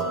You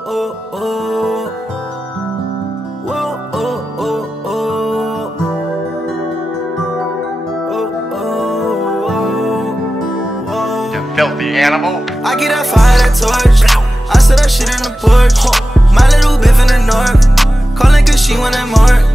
filthy animal. I get that fire, that torch. I set that shit in the porch. My little biff in the north. Calling cause she want that mark.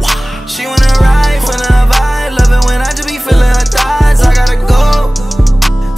She wanna ride, feeling a vibe. Love it when I just be feeling her thighs. I gotta go.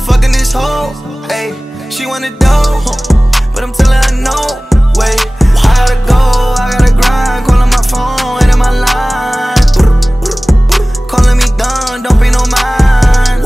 Fucking this hoe. Ayy, she wanna dough. But I'm telling her no. Wait, I gotta go. I gotta grind. Calling my phone, and my line. Calling me dumb, don't pay no mind.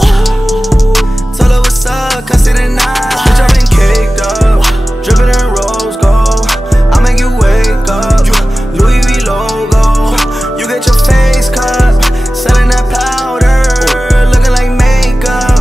Told her what's up, cuss it at night. Bitch, I been caked up, dripping in rose gold. I make you wake up, Louis V logo. You get your face cut, selling that powder, looking like makeup.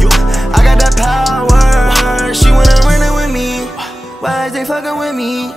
I got that power. She wanna run it with me. Why is they fucking with me?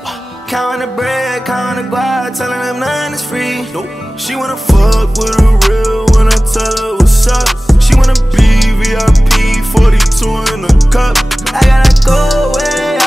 Counting the bread, counting the guap, telling them nothing is free. Nope. She wanna fuck with a real when I tell her what's up. She wanna be VIP 42 in a cup. I gotta go way.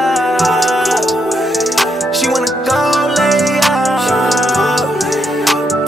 She wanna go lay up.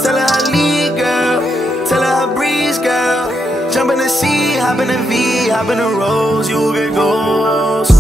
Tell her her lead, girl. Tell her her breeze, girl. Jump in the sea, hop in the V, hop in the rose, you will get ghost.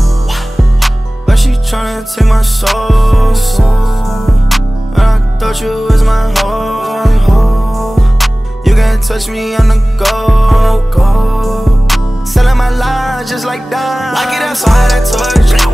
Tryna take my soul. And I thought you was my hoe. You can't touch me on the go. Selling my lies just like that. I get outside that torch.